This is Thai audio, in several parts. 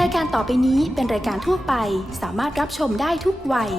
รายการต่อไปนี้เป็นรายการทั่วไป สามารถรับชมได้ทุกวัย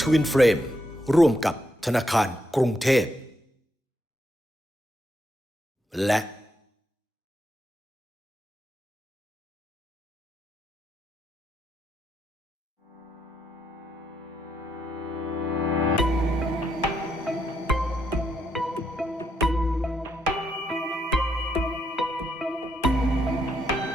ทวินเฟรมร่วมกับธนาคารกรุงเทพ และ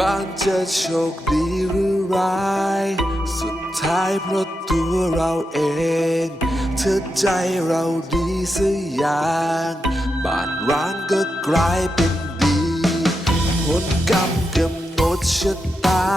บางจะโชคดีหรือร้าย สุดท้ายเพราะตัวเราเอง เธอใจเราดีสักอย่างบาดร้างก็กลายเป็นดีผลกรรมกำหนดชะตา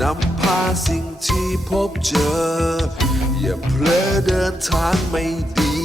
นำพาสิ่งที่พบเจอ อย่าเพลอเดินทางไม่ดี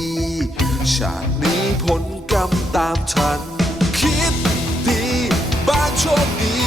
ชาตินี้ผลกรรมตามทัน คิดดีบ้างโชคดี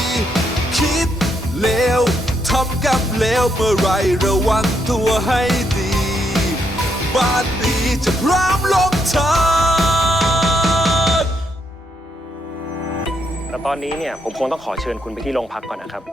คิดเลวทำกรรมเลวเมื่อไหรระวังตัวให้ดี บ้านนี้จะพร้อมลงทางแต่ตอนนี้เนี่ยผมคงต้องขอเชิญคุณไปที่โรงพักก่อนนะครับ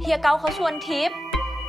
เฮียเกาเขาชวนทิป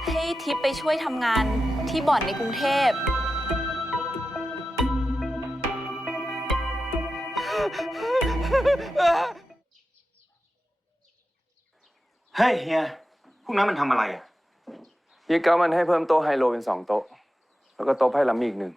ให้ทิปไปช่วยทำงานที่บ่อนในกรุงเทพเฮ้ยเฮีย พวกนั้นมันทำอะไรอะ ยี่เก้ามันให้เพิ่มโต๊ะไฮโลเป็นสองโต๊ะ แล้วก็โต๊ะไพ่ลัมมี่อีกหนึ่ง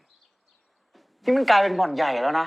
นี่มันกลายเป็นบ่อนใหญ่แล้วนะ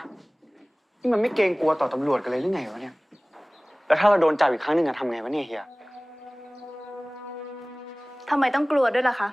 นี่มันไม่เกรงกลัวต่อตำรวจกันเลยหรือไงวะเนี่ย แล้วถ้าเราโดนจับอีกครั้งหนึ่งอะทำไงวะเนี่ยเฮีย ทำไมต้องกลัวด้วยล่ะคะ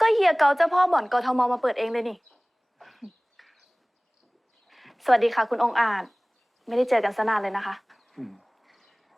ก็เฮียเกาเจ้าพ่อบ่อนกทมมาเปิดเองเลยนี่ สวัสดีค่ะ คุณองค์อาจ ไม่ได้เจอกันสนานเลยนะคะ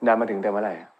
ดามาถึงแต่เมื่อไหร่อะอืม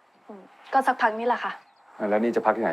ก็สักพักนี่แหละค่ะ อะแล้วนี่จะพักที่ไหน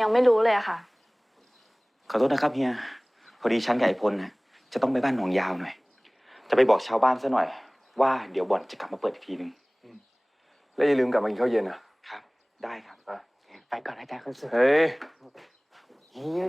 ยังไม่รู้เลยอะค่ะ ขอโทษนะครับเฮีย พอดีฉันกับไอ้พลนะจะต้องไปบ้านหนองยาวหน่อย จะไปบอกชาวบ้านซะหน่อย ว่าเดี๋ยวบ่อนจะกลับมาเปิดอีกทีหนึ่งแล้วอย่าลืมกลับมากินข้าวเย็นนะครับ ได้ครับ ไปก่อนนะจ๊ะคุณสุเฮ้ยเฮีย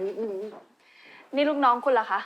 นี่ลูกน้องคุณเหรอคะ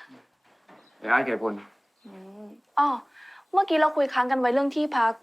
ไอ้อาร์ตเกยรติพลอ๋อเมื่อกี้เราคุยค้างกันไว้เรื่องที่พัก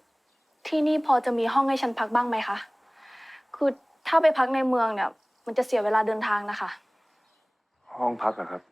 ที่นี่พอจะมีห้องให้ฉันพักบ้างไหมคะคือ ถ้าไปพักในเมืองเนี่ย มันจะเสียเวลาเดินทางนะคะ ห้องพักเหรอครับ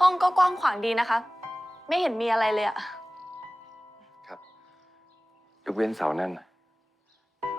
ห้องก็กว้างขวางดีนะคะ ไม่เห็นมีอะไรเลยอะครับยกเว้นเสานั่นน่ะ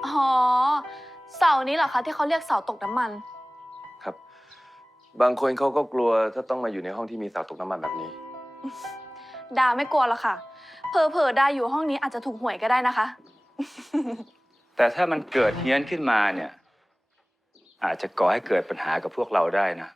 อ๋อเสานี้เหรอคะที่เขาเรียกเสาตกน้ำมันครับ บางคนเขาก็กลัวถ้าต้องมาอยู่ในห้องที่มีเสาตกน้ำมันแบบนี้ ดาไม่กลัวหรอกค่ะ เพอเพอๆดาอยู่ห้องนี้อาจจะถูกหวยก็ได้นะคะ แต่ถ้ามันเกิดเฮี้ยนขึ้นมาเนี่ย อาจจะก่อให้เกิดปัญหากับพวกเราได้นะ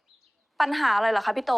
ปัญหาอะไรเหรอคะพี่โต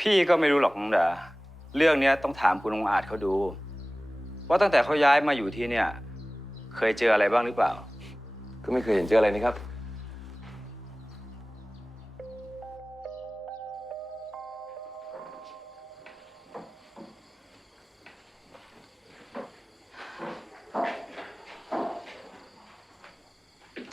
พี่ก็ไม่รู้หรอกน้องดาเรื่องเนี้ยต้องถามคุณองค์อาจเขาดู ว่าตั้งแต่เขาย้ายมาอยู่ที่เนี่ย เคยเจออะไรบ้างหรือเปล่า ก็ไม่เคยเห็นเจออะไรนี่ครับ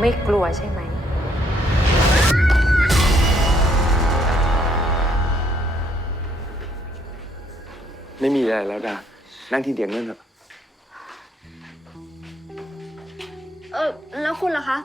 ไม่กลัวใช่ไหม ไม่มีอะไรแล้วดานั่งที่เตียงนั่นเถอะเออแล้วคุณล่ะคะ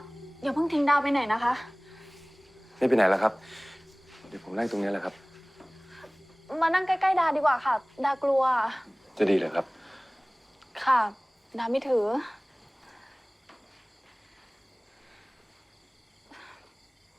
อย่าเพิ่งทิ้งดาวไปไหนนะคะ ไม่ไปไหนแล้วครับ เดี๋ยวผมนั่งตรงนี้แหละครับ มานั่งใกล้ๆดาดีกว่าค่ะ ดากลัว จะดีเหรอครับ ค่ะ ดาไม่ถือ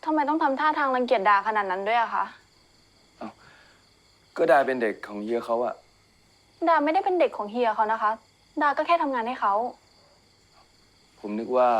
ทำไมต้องทำท่าทางรังเกียจดาขนาดนั้นด้วยอะคะ ก็ดาเป็นเด็กของเฮียเขาอะดาไม่ได้เป็นเด็กของเฮียเขานะคะ ดาก็แค่ทำงานให้เขา ผมนึกว่า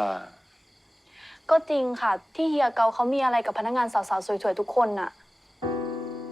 ก็จริงค่ะ ที่เฮียเกาเขามีอะไรกับพนักงานสาวๆสวยๆทุกคนน่ะ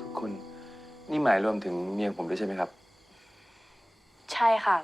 ทุกคน นี่หมายรวมถึงเมียผมด้วยใช่ไหมครับ ใช่ค่ะ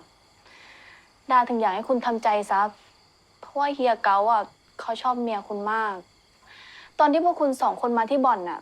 ดาถึงอยากให้คุณทำใจซะ เพราะว่าเฮียเกาอะเขาชอบเมียคุณมาก ตอนที่พวกคุณสองคนมาที่บ่อนน่ะ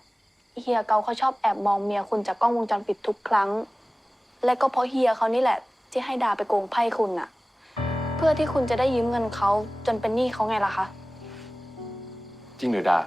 เฮียเกาเขาชอบแอบมองเมียคุณจากกล้องวงจรปิดทุกครั้ง และก็เพราะเฮียเขานี่แหละ ที่ให้ดาไปโกงไพ่คุณน่ะ เพื่อที่คุณจะได้ยืมเงินเขาจนเป็นหนี้เขาไงล่ะคะ จริงหรือดา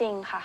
จริงค่ะ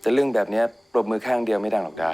แต่เรื่องแบบเนี้ยปรบมือข้างเดียวไม่ดังหรอกดา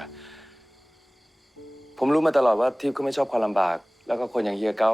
ผมรู้มาตลอดว่าทิพย์ก็ไม่ชอบความลำบาก แล้วก็คนอย่างเฮียเก้า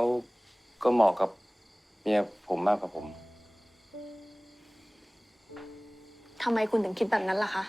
ก็เหมาะกับเมียผมมากกว่าผม ทำไมคุณถึงคิดแบบนั้นล่ะคะ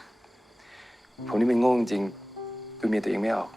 ผมนี่เป็นโง่จริงๆดูเมียตัวเองไม่ออก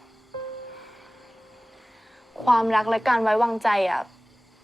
ความรักและการไว้วางใจอะ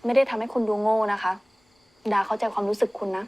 ไม่ได้ทำให้คุณดูโง่นะคะ ดาเข้าใจความรู้สึกคุณนะ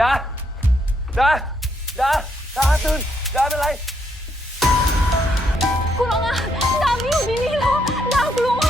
ดาดาดาดาตื่นดาเป็นไร คุณองค์อาจดาไม่อยู่ที่นี่แล้ว ดาวกลัว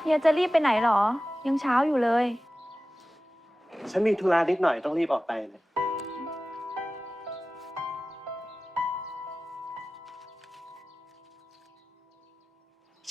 เฮียจะรีบไปไหนหรอ ยังเช้าอยู่เลย ฉันมีธุระนิดหน่อยต้องรีบออกไปนะ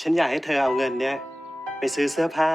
ฉันอยากให้เธอเอาเงินเนี้ยไปซื้อเสื้อผ้า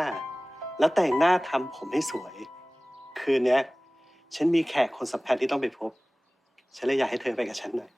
แล้วแต่งหน้าทำผมให้สวย คืนเนี้ยฉันมีแขกคนสำคัญที่ต้องไปพบ ฉันเลยอยากให้เธอไปกับฉันหน่อย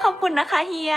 ขอบคุณนะคะเฮีย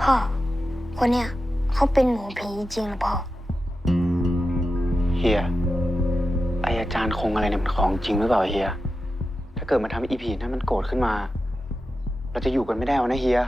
พ่อ คนเนี้ยเขาเป็นหมูผีจริงหรือพ่อ เฮียไออาจารย์คงอะไรเนี่ยมันของจริงหรือเปล่าเฮียถ้า เกิดมาทำอีผีนั้นมันโกรธขึ้นมา เราจะอยู่กันไม่ได้วะนะเฮีย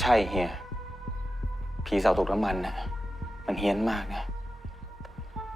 ใช่เฮีย ผีเสาตกน้ำมันน่ะมันเฮี้ยนมากนะ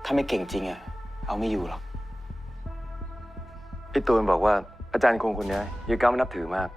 ถ้าไม่เก่งจริงอะเอาไม่อยู่หรอกไอ้ตัวมันบอกว่าอาจารย์คงคนเนี้ยเฮียเก้ามันนับถือมาก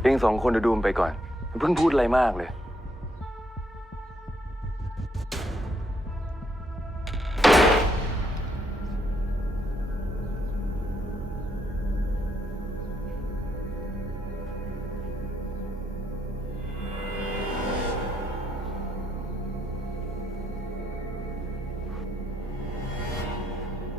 เองสองคนเดี๋ยวดูมันไปก่อนอย่าเพิ่งพูดอะไรมากเลย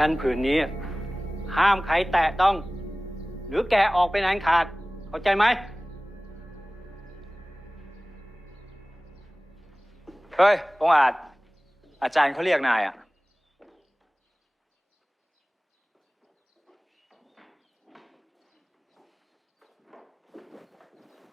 ยันผืนนี้ ห้ามใครแตะต้อง หรือแกออกเป็นอันขาด เข้าใจไหมเฮ้ยองอาจ อาจารย์เขาเรียกนายอะ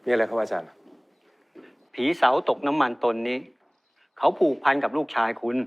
มีอะไรครับอาจารย์ ผีเสาตกน้ำมันตนนี้ เขาผูกพันกับลูกชายคุณ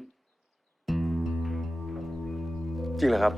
จริงเหรอครับ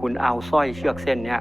คุณเอาสร้อยเชือกเส้นเนี้ย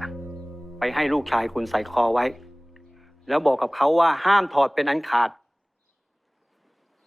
ไปให้ลูกชายคุณใส่คอไว้ แล้วบอกกับเขาว่าห้ามถอดเป็นอันขาด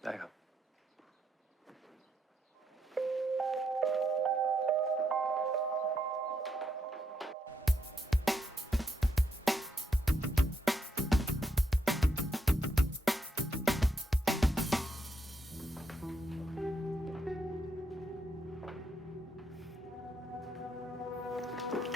ได้ครับ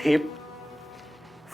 ทิพย์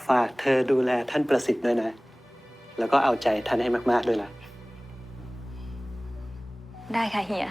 ฝากเธอดูแลท่านประสิทธิ์ด้วยนะ แล้วก็เอาใจท่านให้มาก ๆ ด้วยล่ะ ได้ค่ะเฮีย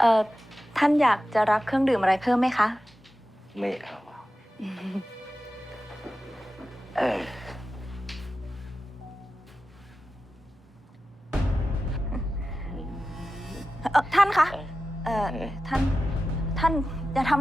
เอ่อ ท่านอยากจะรับเครื่องดื่มอะไรเพิ่มไหมคะ ไม่เอา เออ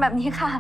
แบบนี้ค่ะ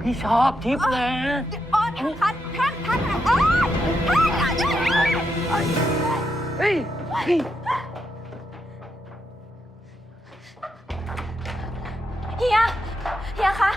พี่ชอบทิพย์นะอ๋อท่านท่านท่านโอ๊ยท่านอย่าอย่าเฮ้ยเฮีย เฮียคะ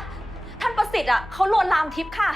ท่านประสิทธิ์อะเขาลวนลามทิพย์ค่ะ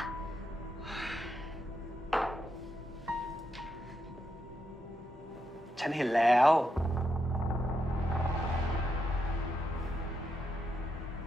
ฉันเห็นแล้ว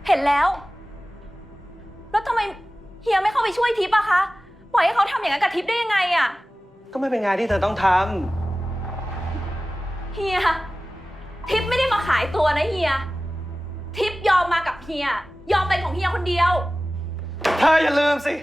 เห็นแล้ว แล้วทำไมเฮียไม่เข้าไปช่วยทิพย์อะคะ ปล่อยให้เขาทำอย่างนั้นกับทิพย์ได้ยังไงอะก็ไม่เป็นงานที่เธอต้องทเฮีย ทิพย์ไม่ได้มาขายตัวนะเฮีย ทิพย์ยอมมากับเฮีย ยอมเป็นของเฮียคนเดียวำเธออย่าลืมสิ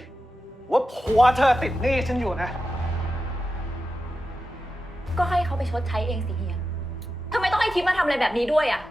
ว่าผัวเธอติดหนี้ฉันอยู่นะ ก็ให้เขาไปชดใช้เองสิเฮียทำไมต้องให้ทิพย์มาทำอะไรแบบนี้ด้วยอะ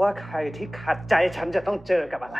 ว่าใครที่ขัดใจฉันจะต้องเจอกับอะไร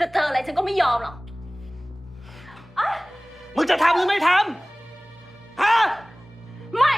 จะเจออะไรฉันก็ไม่ยอมหรอก มึงจะทำหรือไม่ทำฮะ ไม่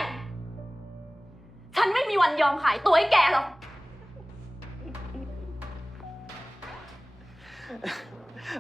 ฉันไม่มีวันยอมขายตัวให้แกหรอก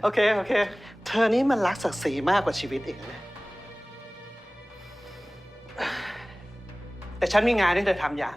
โอเค โอเค เธอนี่มันรักศักดิ์ศรีมากกว่าชีวิตอีกนะ แต่ฉันมีงานให้เธอทำอย่าง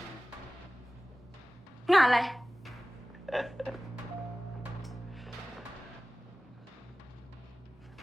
งานอะไร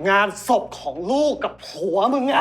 งานศพของลูกกับผัวมึงไง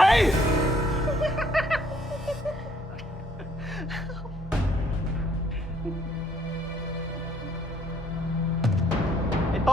ไอ้โต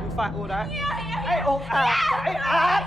มึงฟังกูนะ ไอ้องค์อาจไอ้อาร์ต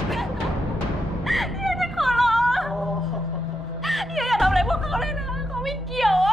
เฮียจะขอร้องเฮียอย่าทำอะไรพวกเขาเลยนะเขาไม่เกี่ยวอะ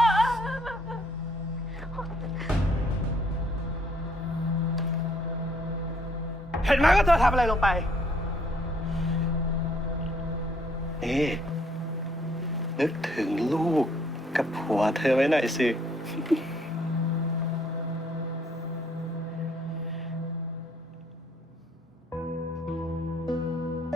ห็นไหมว่าเธอทำอะไรลงไป นี่นึกถึงลูกกับผัวเธอไว้หน่อยสิ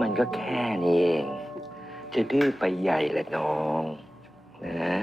มันก็แค่นี้เอง จะดื้อไปใหญ่ละน้องนะ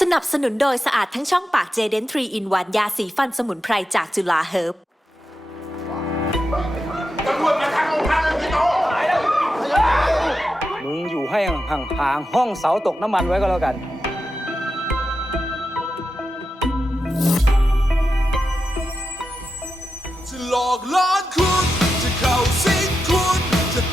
สนับสนุนโดยสะอาดทั้งช่องปากเจเดนทรีอินวันยาสีฟันสมุนไพรจากจุฬาเฮิร์บ ตำรมึงอยู่ให้ห่างห้องเสาตกน้ำมันไว้ก็แล้วกัน หลอกล่อ